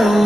Doesn't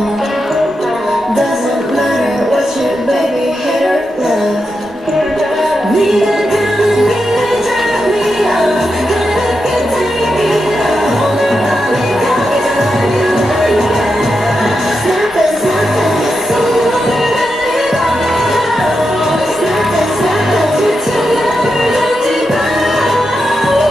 matter what your baby hater love We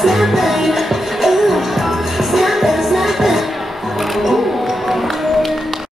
Stand it!